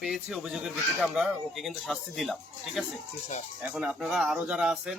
পেয়েছি অভিযোগের ভিত্তিতে আমরা ওকে কিন্তু শাস্তি দিলাম ঠিক আছে? এখন আপনারা আরও যারা আছেন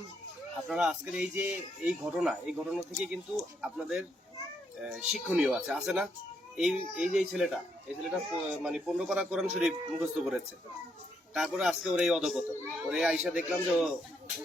আপনারা আজকের এই যে এই ঘটনা এই ঘটনা থেকে কিন্তু আপনাদের শিক্ষণীয় আছে আছে না? এই এই যে এই ছেলেটা এই ছেলেটা মানে পনেরো পারা কোরআন শরীফ মুখস্থ করেছে। তারপরে আজকে ওর এই অধপত ওরে আইসা দেখলাম যে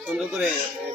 সুন্দর করে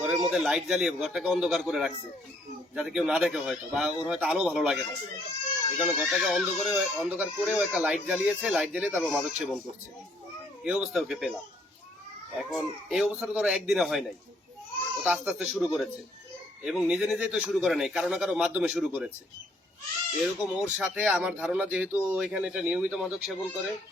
ঘরের মধ্যে লাইট জ্বালিয়ে ঘরটাকে অন্ধকার করে রাখছে যাতে কেউ না দেখে হয়তো বা ওর হয়তো আলো ভালো লাগে না। কারণে ঘরটাকে অন্ধকারে, অন্ধকার করে ও একটা লাইট জ্বালিয়েছে লাইট জ্বালিয়ে তারপর মাদক সেবন করছে। এই অবস্থা ওকে পেলাম। এখন এই অবস্থাটা ধরো একদিনে হয় নাই। ও তো আস্তে আস্তে শুরু করেছে। এবং নিজে নিজেই তো শুরু করে নাই, কারও না কারও মাধ্যমে শুরু করেছে। এরকম ওর সাথে আমার ধারণা যেহেতু এখানে এটা নিয়মিত মাদক সেবন করে,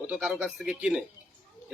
ও তো কারও কাছ থেকে কিনে।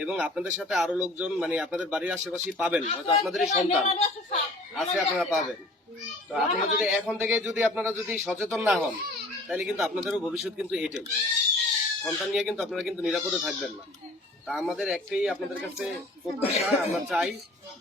এবং আপনাদের সাথে আরও লোকজন মানে আপনাদের বাড়ির আশেপাশেই পাবেন, হয়তো আপনাদেরই সন্তান। আছে, আপনারা পাবেন। তো আপনারা যদি এখন থেকে যদি আপনারা যদি সচেতন না হন তাহলে কিন্তু আপনাদেরও ভবিষ্যৎ কিন্তু এটাই। সন্তান নিয়ে কিন্তু আপনারা কিন্তু নিরাপদে থাকবেন না। তা আমাদের একটাই আপনাদের কাছে প্রত্যাশা, আমরা চাই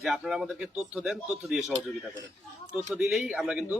যে আপনারা আমাদেরকে তথ্য দেন, তথ্য দিয়ে সহযোগিতা করেন। তথ্য দিলেই আমরা কিন্তু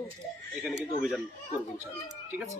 এখানে কিন্তু অভিযান করব ঠিক আছে?